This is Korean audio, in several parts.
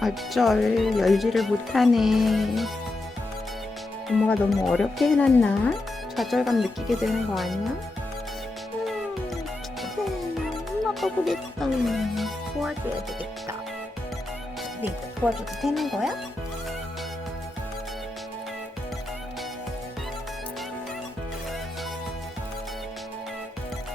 어쩔 열지를 못하네. 엄마가 너무 어렵게 해놨나? 좌절감 느끼게 되는 거 아니야? 음, 엄마가 그랬다. 도와줘야 되겠다. 근데 이거 도와줘도 되는 거야?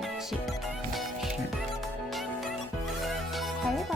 그렇지. 다 해봐.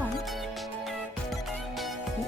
응?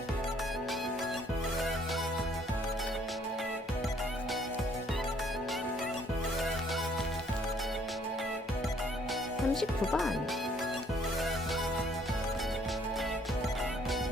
삼십구 번.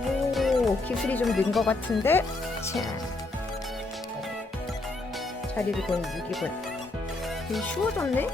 오, 기술이 좀 는 것 같은데? 자. 자리를 건 6이군. 되게 쉬워졌네?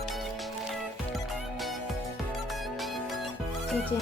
이제.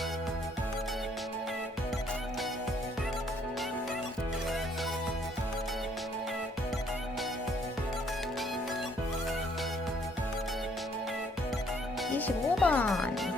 이십오 번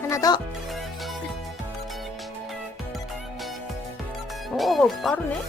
하나 더. 오 빠르네.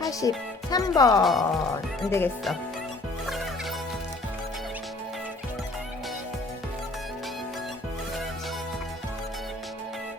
83번 안 되겠어.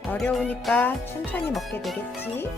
어려우니까 천천히 먹게 되겠지.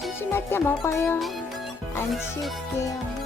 심심할 때 먹어요. 안 치울게요.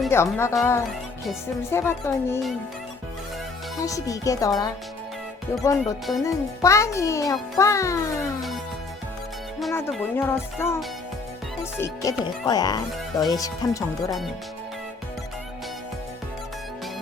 그런데 엄마가 개수를 세봤더니 82개더라. 요번 로또는 꽝이에요, 꽝! 하나도 못 열었어? 할 수 있게 될 거야. 너의 식탐 정도라면.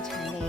잘해.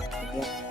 포기, 포기했어?